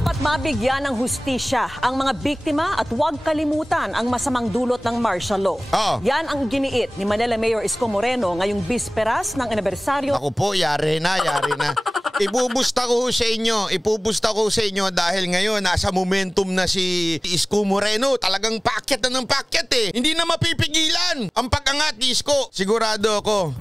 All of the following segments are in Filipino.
Dapat mabigyan ng hustisya ang mga biktima at huwag kalimutan ang masamang dulot ng martial law. Oo. Yan ang giniit ni Manila Mayor Isko Moreno ngayong bisperas ng anibersaryo Ako po, yari na, yari na. Ibubusta ko sa inyo, ipubusta ko sa inyo dahil ngayon nasa momentum na si Isko Moreno. Talagang packet na ng packet eh. Hindi na mapipigilan ang pag-angat ni Isko. Sigurado ako,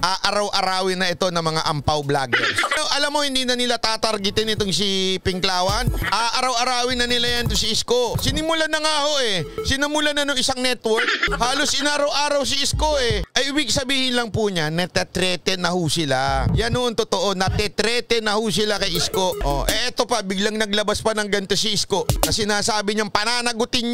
aaraw-arawin na ito ng mga ampaw vloggers. Pero alam mo, hindi na nila tatargetin itong si Pinklawan. Aaraw-arawin na nila yan si Isko. Sinimulan na nga ho eh. Sinimulan na ng isang network. Halos inaraw-araw si Isko eh. Ay, ibig sabihin lang po niya, natatrete na ho sila. Yan noon totoo, natetrete na ho sila kay Isko. Oh, eh eto pa, biglang naglabas pa ng ganito si Isko. Na sinasabi niyang pananagutin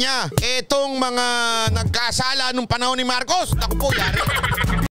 niya etong mga nagkasala nung panahon ni Marcos. Naku po, yari.